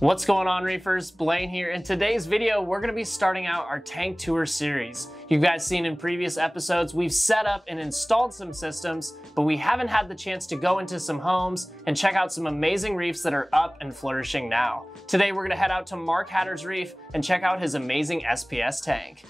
What's going on reefers? Blaine here. In today's video, we're gonna be starting out our tank tour series. You guys seen in previous episodes, we've set up and installed some systems, but we haven't had the chance to go into some homes and check out some amazing reefs that are up and flourishing now. Today, we're gonna head out to Mark Hatter's Reef and check out his amazing SPS tank.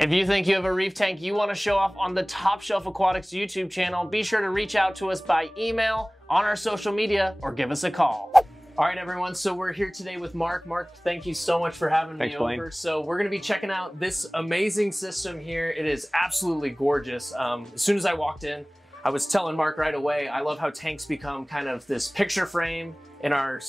If you think you have a reef tank you want to show off on the Top Shelf Aquatics YouTube channel, be sure to reach out to us by email, on our social media, or give us a call. All right, everyone, so we're here today with Mark. Mark, thank you so much for having Thanks, me Blaine. over. So we're gonna be checking out this amazing system here. It is absolutely gorgeous. Um, as soon as I walked in, I was telling Mark right away, I love how tanks become kind of this picture frame in our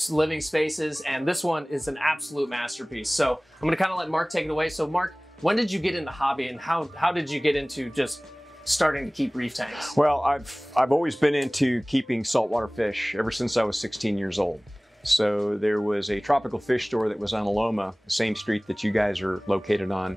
living spaces, and this one is an absolute masterpiece. So I'm gonna kind of let Mark take it away. So Mark, when did you get in the hobby and how, how did you get into just starting to keep reef tanks? Well, I've I've always been into keeping saltwater fish ever since I was 16 years old. So there was a tropical fish store that was on Aloma, the same street that you guys are located on,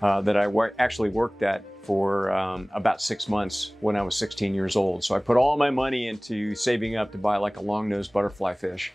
uh, that I actually worked at for um, about six months when I was 16 years old. So I put all my money into saving up to buy like a long-nosed butterfly fish.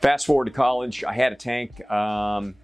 Fast forward to college, I had a tank. Um,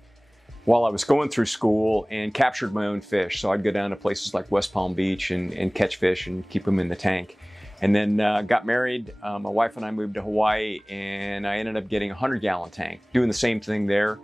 while I was going through school and captured my own fish. So I'd go down to places like West Palm Beach and, and catch fish and keep them in the tank. And then uh, got married. Uh, my wife and I moved to Hawaii and I ended up getting a 100 gallon tank, doing the same thing there.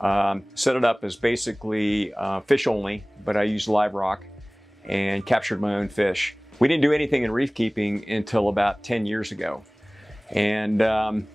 Um, set it up as basically uh, fish only, but I used live rock and captured my own fish. We didn't do anything in reef keeping until about 10 years ago. And um,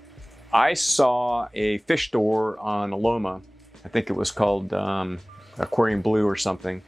I saw a fish store on Aloma I think it was called um, Aquarium Blue or something.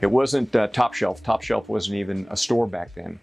It wasn't uh, Top Shelf. Top Shelf wasn't even a store back then.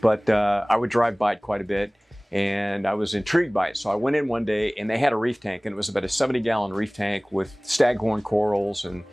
But uh, I would drive by it quite a bit and I was intrigued by it. So I went in one day and they had a reef tank and it was about a 70 gallon reef tank with staghorn corals and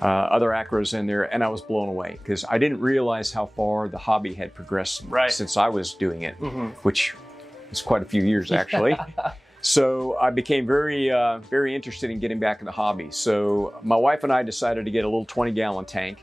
uh, other acros in there. And I was blown away because I didn't realize how far the hobby had progressed Right. since I was doing it, Mhm. which is quite a few years actually. So I became very, uh, very interested in getting back in the hobby. So my wife and I decided to get a little 20 gallon tank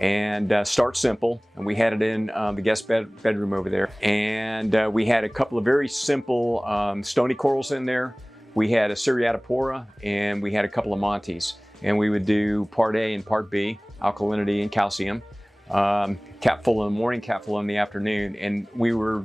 and uh, start simple. And we had it in um, the guest bed, bedroom over there. And uh, we had a couple of very simple um, stony corals in there. We had a Seriatopora and we had a couple of Montes. And we would do part A and part B, alkalinity and calcium. Um, cap full in the morning, cap full in the afternoon. And we were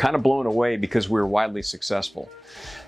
kind of blown away because we were widely successful.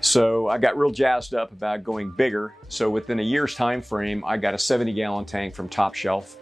So I got real jazzed up about going bigger. So within a year's time frame, I got a 70 gallon tank from Top Shelf.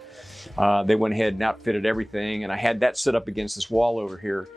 Uh, they went ahead and outfitted everything, and I had that set up against this wall over here,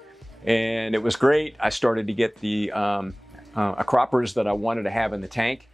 and it was great. I started to get the um, uh, acropers that I wanted to have in the tank,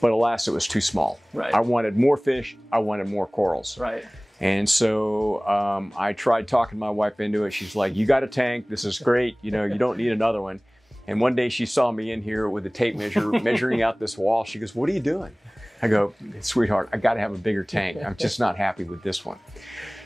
but alas, it was too small. Right. I wanted more fish. I wanted more corals. Right. And so um, I tried talking my wife into it. She's like, "You got a tank. This is great. You know, you don't need another one." And one day she saw me in here with a tape measure measuring out this wall. She goes, "What are you doing?" I go, "Sweetheart, I got to have a bigger tank. I'm just not happy with this one."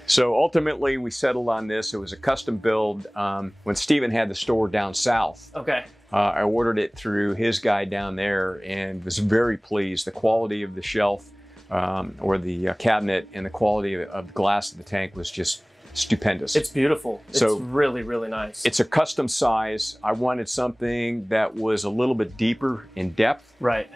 So ultimately, we settled on this. It was a custom build. Um, when Steven had the store down south, Okay. uh, I ordered it through his guy down there and was very pleased. The quality of the shelf um, or the uh, cabinet and the quality of, glass of the tank was just stupendous. It's beautiful. So- it's really, really nice. it's a custom size. I wanted something that was a little bit deeper in depth right.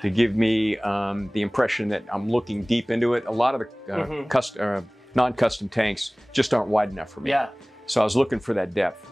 to give me um, the impression that I'm looking deep into it. A lot of the uh, Mhm. cust- uh, non-custom tanks just aren't wide enough for me. Yeah. So I was looking for that depth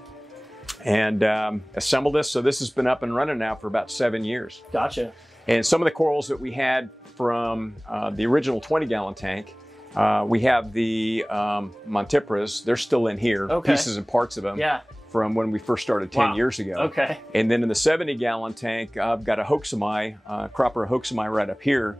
and um, assembled this. So this has been up and running now for about seven years. Gotcha. And some of the corals that we had from uh, the original 20 gallon tank, uh, we have the um, Montiporas. They're still in here, Okay. pieces and parts of them Yeah. from when we first started 10 Wow. years ago. Okay. And then in the 70 gallon tank, I've got a hoeksemai, uh, Cropper hoeksemai right up here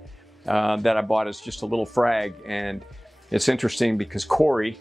uh, that I bought as just a little frag. And it's interesting because Corey,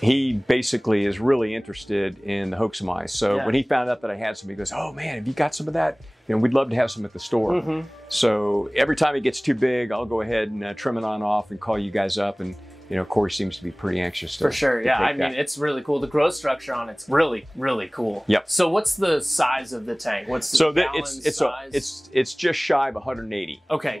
he basically is really interested in the hoeksemai. So Yeah. when he found out that I had some, he goes, "Oh man, have you got some of that? You know, we'd love to have some at the store." Mhm. So every time it gets too big, I'll go ahead and uh, trim it on off and call you guys up and you know, Corey seems to be pretty anxious to For sure, to yeah. I mean, it's really cool. The growth structure on it's really, really cool. Yep. So, what's the size of the tank? What's the so that gallon it's it's a, size? it's it's just shy of 180, okay,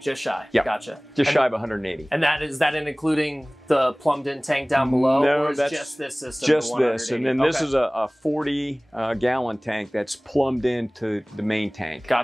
just shy. Yeah. gotcha. just and, shy of 180. And that is that in including the plumbed in tank down below, No, or is that's just this system? Just this, and then 180? this is a, a 40 uh, gallon tank that's plumbed into the main tank. gotcha.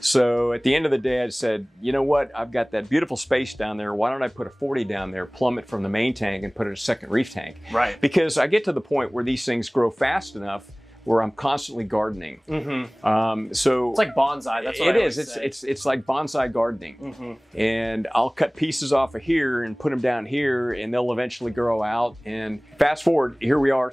So at the end of the day, I said, you know what? I've got that beautiful space down there. Why don't I put a 40 down there, plumb it from the main tank, and put it in a second reef tank? Right. Because I get to the point where these things grow fast enough where I'm constantly gardening. Mm-hmm. Um, so It's like bonsai. That's what it I is. It's it's it's like bonsai gardening, Mm-hmm. and I'll cut pieces off of here and put them down here, and they'll eventually grow out. And fast forward, here we are,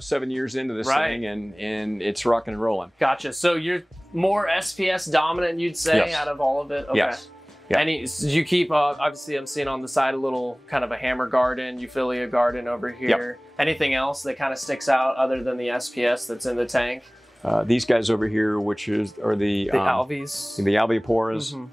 seven years into this Right. thing, and and it's rocking and rolling. Gotcha. So you're more SPS dominant, you'd say, Yes. out of all of it. Okay. Yes. Yeah. Any? so you keep uh, obviously I'm seeing on the side a little kind of a hammer garden, Euphyllia garden over here. Yep. Anything else that kind of sticks out other than the SPS that's in the tank? Uh, these guys over here, which is are the The um, alves. the alveoporas. Mhm.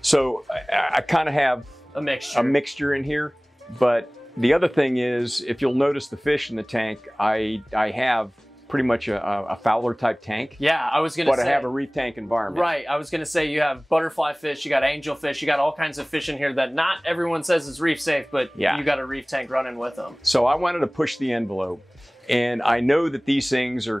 So I, I kind of have A mixture. a mixture in here, but the other thing is, if you'll notice the fish in the tank, I I have pretty much a, a Fowler type tank, yeah, I was gonna but say. I have a reef tank environment. Right, I was gonna say you have butterfly fish, you got angelfish, you got all kinds of fish in here that not everyone says is reef safe, but Yeah. you got a reef tank running with them. So I wanted to push the envelope, and I know that these things are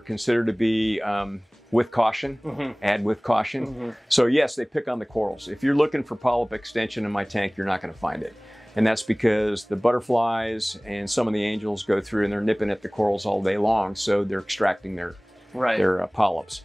considered to be um, with caution, Mhm. add with caution. Mhm. So yes, they pick on the corals. If you're looking for polyp extension in my tank, you're not going to find it. And that's because the butterflies and some of the angels go through and they're nipping at the corals all day long, so they're extracting their Right. their uh, polyps.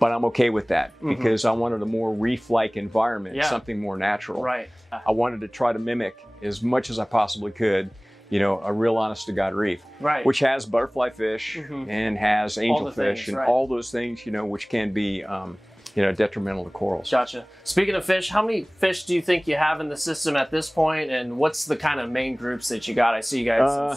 But I'm okay with that because I wanted a more reef-like environment, Mm-hmm. Yeah. something more natural. Right. I wanted to try to mimic as much as I possibly could, you know, a real honest to God reef, Right. which has butterfly fish Mhm. and has angelfish things, and right. all those things, you know, which can be, um, you know, detrimental to corals. Gotcha. Speaking of fish, how many fish do you think you have in the system at this point, and what's the kind of main groups that you got? I see you got Uh, some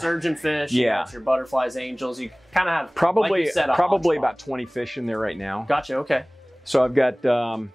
surgeon fish, you yeah. got your butterflies, angels. You kind of have like Probably, you said, a probably about 20 fish in there right now. Gotcha. Okay. So I've got, um,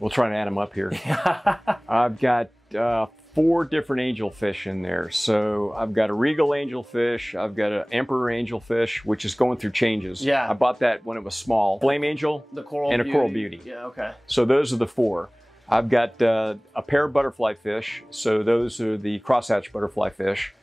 we'll try to add them up here. I've got uh, four different angelfish in there. So I've got a regal angelfish, I've got an emperor angelfish, which is going through changes. Yeah. I bought that when it was small. Flame angel, the coral And a coral beauty. Yeah. Okay. So those are the four. I've got uh, a pair of butterfly fish. So those are the crosshatch butterfly fish.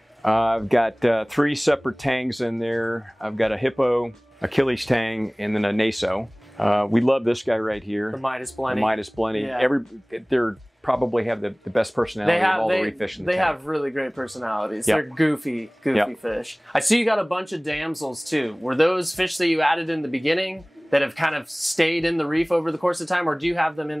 Uh, I've got uh, three separate tangs in there. I've got a hippo, Achilles tang, and then a naso. Uh, we love this guy right here, The Midas the Blenny. Midas Blenny. Yeah. Every they're probably have the, the best personality They have of all they, the reef fish in the they tank. have really great personalities. Yep. They're goofy, goofy Yep. fish. I see you got a bunch of damsels too. Were those fish that you added in the beginning that have kind of stayed in the reef over the course of time, or do you have them in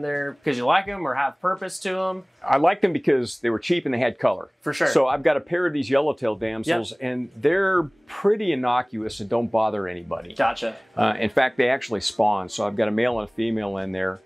there because you like them or have purpose to them? I like them because they were cheap and they had color. For sure. So I've got a pair of these yellowtail damsels, and they're pretty innocuous and don't bother anybody. Gotcha. Uh, in fact, they actually spawn. So I've got a male and a female in there,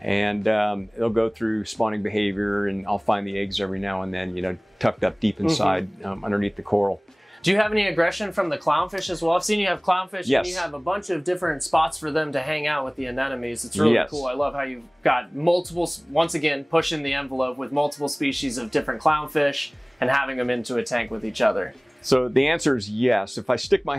and um, they'll go through spawning behavior, and I'll find the eggs every now and then, you know, tucked up deep inside um, underneath the coral. Do you have any aggression from the clownfish as well? I've seen you have clownfish Yes. and you have a bunch of different spots for them to hang out with the anemones. It's really Yes. cool. I love how you've got multiple, once again, pushing the envelope with multiple species of different clownfish and having them into a tank with each other. So the answer is yes. If I stick my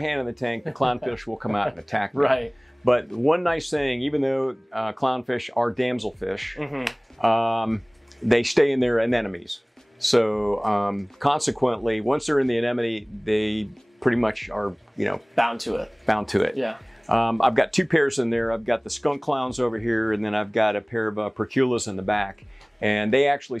hand in the tank, the clownfish will come out and attack me. Right. But one nice thing, even though uh, clownfish are damselfish, hmm um, they stay in their anemones. So um, consequently, once they're in the anemone, they pretty much are, you know, Bound to it. bound to it. Yeah. Um, I've got two pairs in there. I've got the skunk clowns over here, and then I've got a pair of uh, perculas in the back. And they actually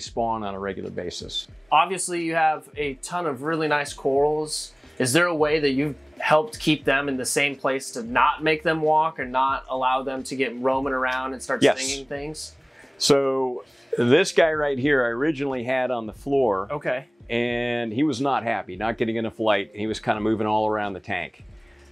spawn on a regular basis. Obviously, you have a ton of really nice corals. Is there a way that you've helped keep them in the same place to not make them walk or not allow them to get roaming around and start Yes. stinging things? So this guy right here, I originally had on the floor, Okay. and he was not happy, not getting enough light, and he was kind of moving all around the tank.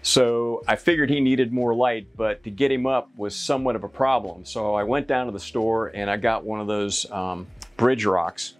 So I figured he needed more light, but to get him up was somewhat of a problem. So I went down to the store and I got one of those um, bridge rocks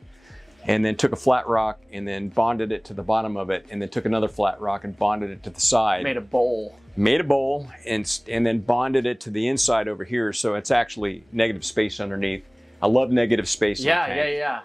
and then took a flat rock and then bonded it to the bottom of it and then took another flat rock and bonded it to the side. Made a bowl. Made a bowl and, and then bonded it to the inside over here so it's actually negative space underneath. I love negative space. Yeah, yeah, yeah.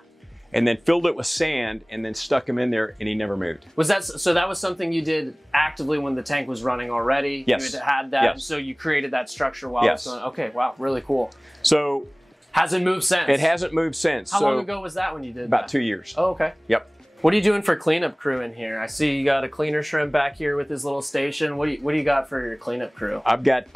and then filled it with sand and then stuck him in there and he never moved. Was that so? That was something you did actively when the tank was running already. Yes. You had had that, Yes. so you created that structure while Yes. it's going. Okay, wow, really cool. So Hasn't moved since. it hasn't moved since. How so long ago was that when you did about that? two years. Oh, okay. Yep. What are you doing for cleanup crew in here? I see you got a cleaner shrimp back here with his little station. What do you What do you got for your cleanup crew? I've got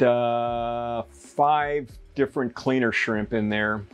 uh, five different cleaner shrimp in there.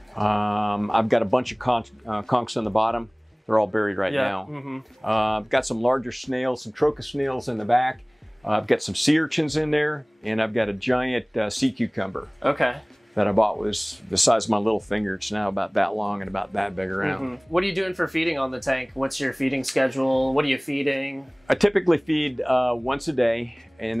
Um, I've got a bunch of con- uh, conchs on the bottom. They're all buried right now. Mm -hmm. Uh, I've got some larger snails, some trochus snails in the back. I've got some sea urchins in there, and I've got a giant uh, sea cucumber Okay. That I bought was the size of my little finger. It's now about that long and about that big around. Mhm. What are you doing for feeding on the tank? What's your feeding schedule? What are you feeding? I typically feed uh, once a day, and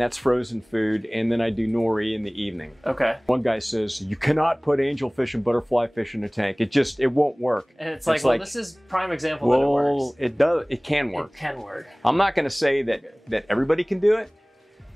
that's frozen food, and then I do nori in the evening. Okay. One guy says you cannot put angelfish and butterfly fish in a tank. It just it won't work. And it's like, well, this is prime example that it well, works. it does. It can work. It can work. I'm not going to say that that everybody can do it,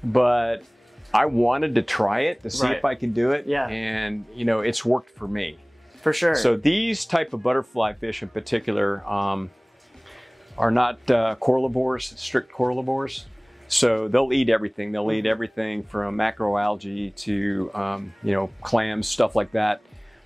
but I wanted to try it to see Right. if I can do it. Yeah. And you know, it's worked for me. For sure. So these type of butterfly fish in particular um, are not uh, corallivores, strict corallivores. So they'll eat everything. They'll eat everything from macroalgae to um, you know clams, stuff like that,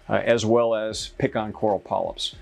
uh, as well as pick-on coral polyps.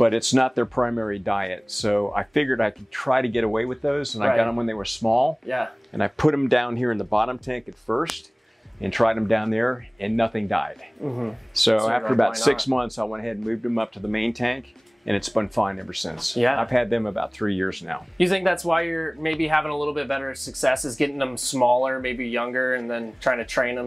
But it's not their primary diet. So I figured I could try to get away with those, and I got them when they were small, yeah. and I put them down here in the bottom tank at first, and tried them down there, and nothing died. hmm So, So after about six months, I went ahead and moved them up to the main tank, and it's been fine ever since. Yeah. I've had them about three years now. You think that's why you're maybe having a little bit better success is getting them smaller, maybe younger, and then trying to train them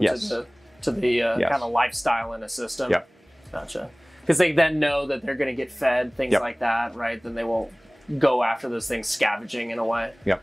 Yes. to the to the uh, Yes. kind of lifestyle in a system. Yep. Gotcha. Because they then know that they're going to get fed things Yep. like that, right? Then they won't go after those things scavenging in a way. Yep.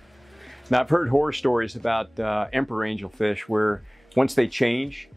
Now I've heard horror stories about uh, emperor angelfish where once they change,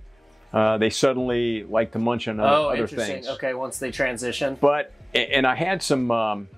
uh, they suddenly like to munch on other, oh, other interesting. things. Okay, once they transition. But and I had some um,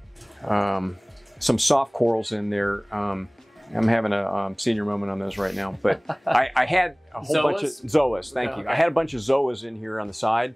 um, some soft corals in there. Um, I'm having a um, senior moment on those right now, but I, I had a whole bunch of zoas. Thank you. Okay. I had a bunch of zoas in here on the side,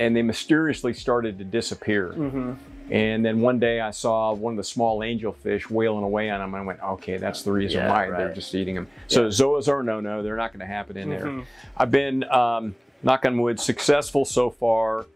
and they mysteriously started to disappear. hmm And then one day I saw one of the small angelfish wailing away on them. And I went, okay, that's the reason Yeah, why they're just eating them. So zoas are no no. They're not going to happen in there. Mhm. I've been, um, knock on wood, successful so far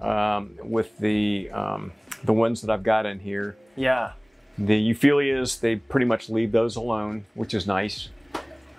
um, with the um, the ones that I've got in here. Yeah. The euphyllias, they pretty much leave those alone, which is nice.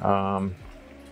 Um,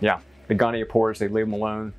yeah, the goniopores, they leave them alone.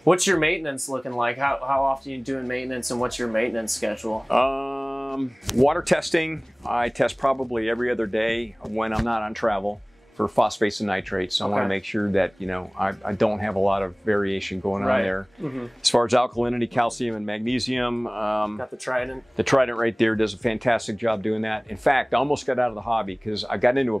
What's your maintenance looking like? How, how often are you doing maintenance and what's your maintenance schedule? Um, water testing, I test probably every other day when I'm not on travel for phosphates and nitrates. So I want to make sure that, you know, I, I don't have a lot of variation going Right. on there. hmm As far as alkalinity, calcium, and magnesium, um, Got the trident. the Trident right there does a fantastic job doing that. In fact, I almost got out of the hobby because I got into a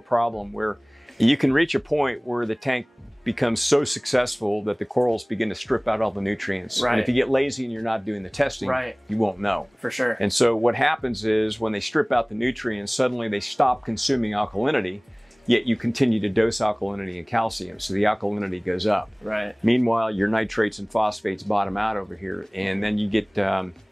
problem where you can reach a point where the tank becomes so successful that the corals begin to strip out all the nutrients. And Right. if you get lazy and you're not doing the testing, Right. you won't know. For sure. And so what happens is when they strip out the nutrients, suddenly they stop consuming alkalinity, yet you continue to dose alkalinity and calcium. So the alkalinity goes up. Right. Meanwhile, your nitrates and phosphates bottom out over here, and then you get um,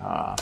uh,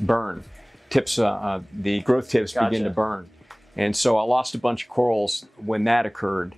burn. Tips, uh, uh, the growth tips begin to burn. And so I lost a bunch of corals when that occurred.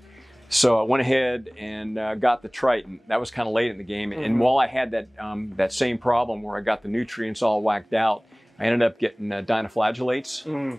So I went ahead and uh, got the Triton. That was kind of late in the game. Mhm. And while I had that um, that same problem where I got the nutrients all whacked out, I ended up getting uh, dinoflagellates. Mm.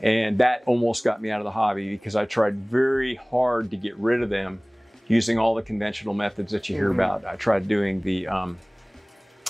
And that almost got me out of the hobby because I tried very hard to get rid of them using all the conventional methods that you hear Mhm. about. I tried doing the um,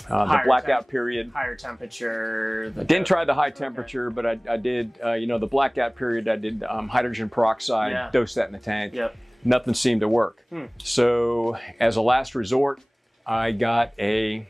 uh, the blackout temp. period. Higher temperature. The I didn't try the high temperature, but I, I did, uh, you know, the blackout period. I did um, hydrogen peroxide, Yeah. dosed that in the tank. Yep. Nothing seemed to work. Hmm. So, as a last resort, I got a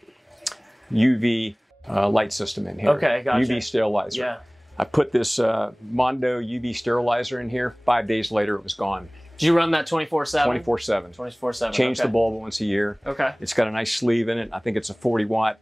UV uh, light system in here. Okay, gotcha. UV sterilizer. Yeah. I put this uh, Mondo UV sterilizer in here. Five days later, it was gone. Do you run that 24 7? 24 7. 24 7. Change okay. the bulb once a year. Okay. It's got a nice sleeve in it. I think it's a 40 watt.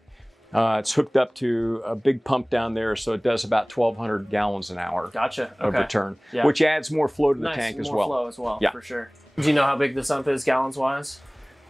Uh, it's hooked up to a big pump down there, so it does about 1,200 gallons an hour Gotcha. of Okay. return, Yeah. which adds more flow to the nice. tank as More well. flow as well. Yeah. For sure. Do you know how big the sump is gallons wise?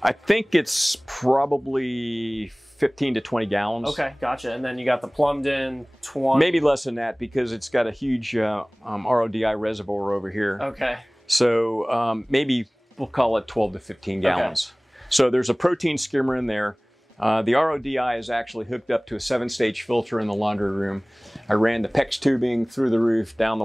I think it's probably 15 to 20 gallons. Okay, gotcha. And then you got the plumbed in 20. Maybe less than that because it's got a huge uh, um, RODI reservoir over here. Okay. So um, maybe we'll call it 12 to 15 gallons. So there's a protein skimmer in there. Uh, the RODI is actually hooked up to a seven stage filter in the laundry room. I ran the PEX tubing through the roof, down the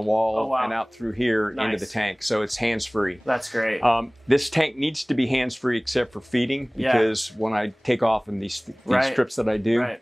wall, Oh, wow. and out through here into the tank. So it's hands free. That's great. Um, this tank needs to be hands free except for feeding Yeah. because when I take off in these, these Right. trips that I do, right.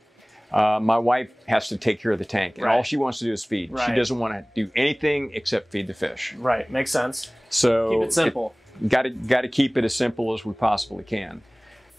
uh, my wife has to take care of the tank, and all she wants to do is feed. She doesn't want to do anything except feed the fish. Right. Makes sense. So Keep it simple. Got to got to keep it as simple as we possibly can.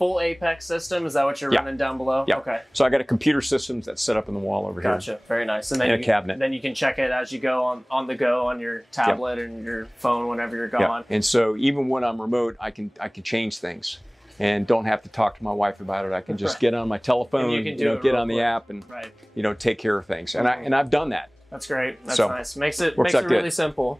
Full Apex system. Is that what you're Yeah. running down below? Yeah. Okay. So I got a computer system that's set up in the wall over here. Gotcha. Very nice. And then And a you, cabinet. Then you can check it as you go on on the go on your tablet and your phone whenever you're Yeah. gone. And so even when I'm remote, I can I can change things, and don't have to talk to my wife about it. I can just Right. get on my telephone, And you you, can do know, get on the quick. app, and Right. you know take care of things. And I and I've done that. That's great. That's So, nice. Makes it makes it out good. really simple.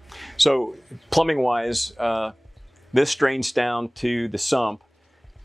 So plumbing wise, uh, this drains down to the sump,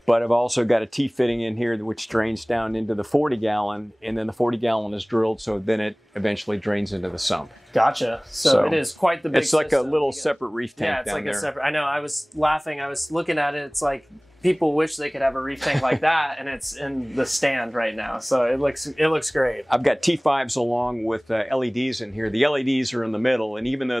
but I've also got a T fitting in here which drains down into the 40 gallon, and then the 40 gallon is drilled, so then it eventually drains into the sump. Gotcha. So, So, it is quite the big. it's like a little separate reef tank Yeah, it's like there. a separate. I know. I was laughing. I was looking at it. It's like people wish they could have a reef tank like that, and it's in the stand right now. So it looks it looks great. I've got T5s along with uh, LEDs in here. The LEDs are in the middle, and even though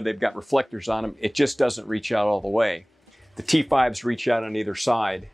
they've got reflectors on them, it just doesn't reach out all the way. The T5s reach out on either side.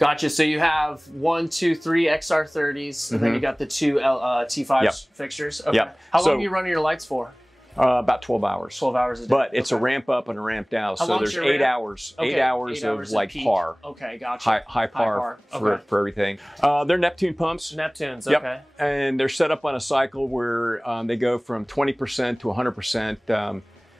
Gotcha. So you have one, two, three XR30s, and then Mhm. you got the two L, uh, T5 Yep. fixtures. Okay. Yep. How So- long are you running your lights for? Uh, about 12 hours. 12 hours a day. But it's a ramp up and a ramp down. How so there's eight hours, eight Okay, hours eight of hours at like peak. par, Okay, gotcha. high, high par, par. For, Okay. for everything. Uh, they're Neptune pumps. Neptunes. Yep. Okay. And they're set up on a cycle where um, they go from 20% to 100% um,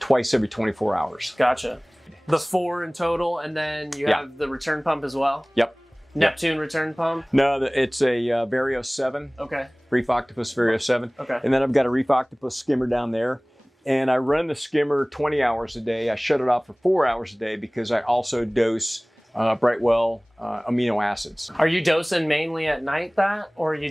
twice every 24 hours. Gotcha. The four in total, and then you Yeah. have the return pump as well. Yep. Neptune return pump. No, it's a uh, Vario 7, Okay. Reef Octopus Vario 7. Okay. And then I've got a Reef Octopus skimmer down there. And I run the skimmer 20 hours a day. I shut it off for four hours a day because I also dose uh, Brightwell uh, amino acids. Are you dosing mainly at night that, or are you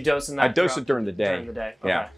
dosing that? I dose it during the day. During the day. Yeah.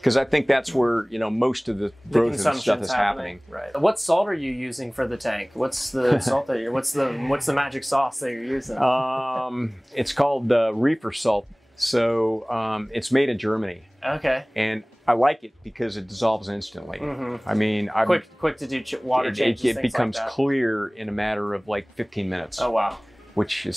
Okay. Because I think that's where, you know, most of the The growth of the stuff is happening. Right. What salt are you using for the tank? What's the salt that you're? What's the what's the magic sauce that you're using? Um, it's called uh, Reefer Salt. So um, it's made in Germany. okay. And I like it because it dissolves instantly. Mm-hmm. I mean, I, Quick, quick to do ch- water it, changes. it, it becomes like that. clear in a matter of like 15 minutes, Oh wow. Which is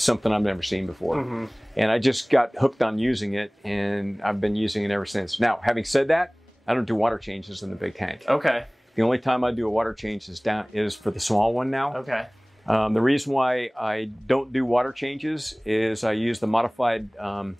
something I've never seen before. hmm And I just got hooked on using it, and I've been using it ever since. Now, having said that, I don't do water changes in the big tank. Okay. The only time I do a water change is down is for the small one now. Okay. Um, the reason why I don't do water changes is I use the modified um,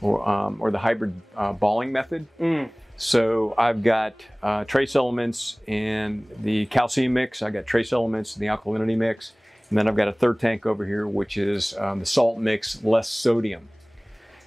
or, um, or the hybrid uh, balling method. Mm. So I've got uh, trace elements in the calcium mix. I got trace elements in the alkalinity mix, and then I've got a third tank over here, which is um, the salt mix less sodium.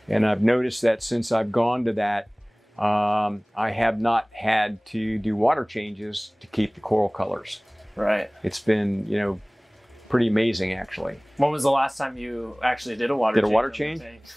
And I've noticed that since I've gone to that, um, I have not had to do water changes to keep the coral colors. Right. It's been, you know, pretty amazing actually. When was the last time you actually did a water? Did a change water on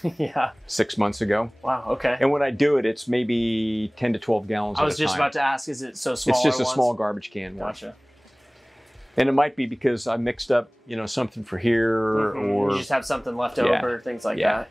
the change? yeah. Six months ago, Wow. Okay. and when I do it, it's maybe 10 to 12 gallons. I was a just time. about to ask, is it so small? It's just a small garbage can. one. And it might be because I mixed up, you know, something for here Mhm. or you just have something left Yeah. over, things like Yeah.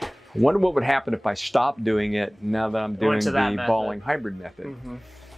that. I wonder what would happen if I stopped doing it now that I'm doing the method. balling hybrid method. hmm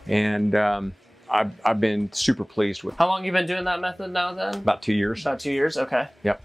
And um, I've, I've been super pleased with it. How long you been doing that method now? Then about two years. about two years. Okay. Yep.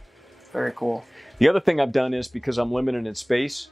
Very cool. The other thing I've done is because I'm limited in space,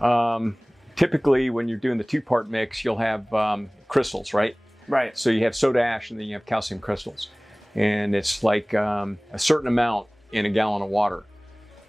um, typically when you're doing the two part mix, you'll have um, crystals, right? Right. So you have soda ash and then you have calcium crystals. And it's like um, a certain amount in a gallon of water.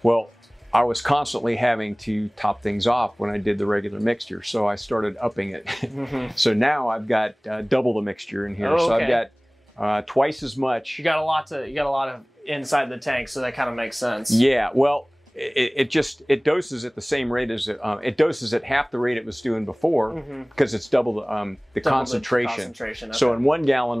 Well, I was constantly having to top things off when I did the regular mixture. So I started upping it. hmm so now I've got uh, double the mixture in here. Oh, So I've got uh, twice as much. You got a lot to. You got a lot of inside the tank, so that kind of makes sense. Yeah, well, it, it just it doses at the same rate as it, uh, it doses at half the rate it was doing before Mhm. because it's double the, um, the Double the concentration. concentration. So in one gallon,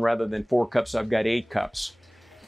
rather than four cups, I've got eight cups.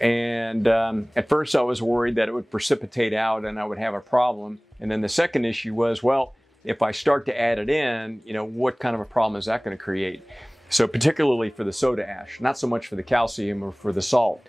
And um, at first, I was worried that it would precipitate out and I would have a problem. And then the second issue was, well, if I start to add it in, you know, what kind of a problem is that going to create? So particularly for the soda ash, not so much for the calcium or for the salt.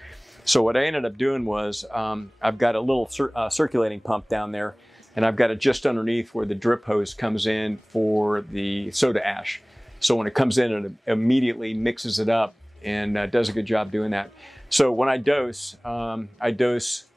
So what I ended up doing was um, I've got a little cir uh, circulating pump down there and I've got it just underneath where the drip hose comes in for the soda ash. So when it comes in, it immediately mixes it up and uh, does a good job doing that. So when I dose, um, I dose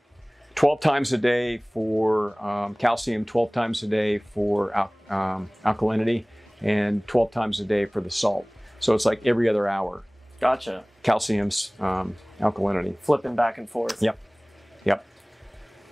12 times a day for um, calcium, 12 times a day for al um, alkalinity, and 12 times a day for the salt. So it's like every other hour. Gotcha. Calcium's um, alkalinity. Flipping back and forth. Yep. Yep.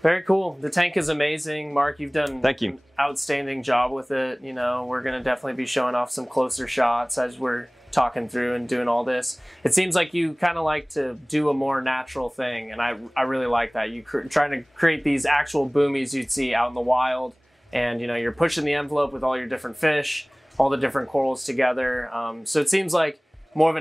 Very cool. The tank is amazing. Mark, you've done Thank you. an outstanding job with it. You know, we're going to definitely be showing off some closer shots as we're talking through and doing all this. It seems like you kind of like to do a more natural thing, and I, I really like that. You trying to create these actual boomies you'd see out in the wild, and you know you're pushing the envelope with all your different fish, all the different corals together. Um, so it seems like more of a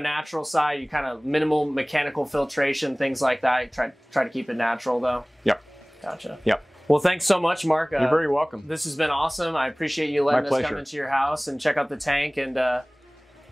natural side. You kind of minimal mechanical filtration, things like that. You try try to keep it natural though. Yep. Gotcha. Yep. Well, thanks so much, Mark. Uh, You're very welcome. This has been awesome. I appreciate you letting My us come into your house and check out the tank. And uh,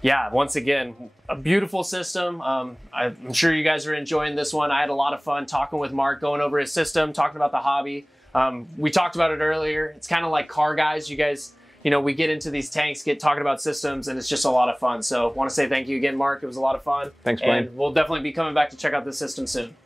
yeah, once again, a beautiful system. Um, I'm sure you guys are enjoying this one. I had a lot of fun talking with Mark, going over his system, talking about the hobby. Um, we talked about it earlier. It's kind of like car guys. You guys, you know, we get into these tanks, get talking about systems, and it's just a lot of fun. So, want to say thank you again, Mark. It was a lot of fun. Thanks, Blaine. And we'll definitely be coming back to check out this system soon.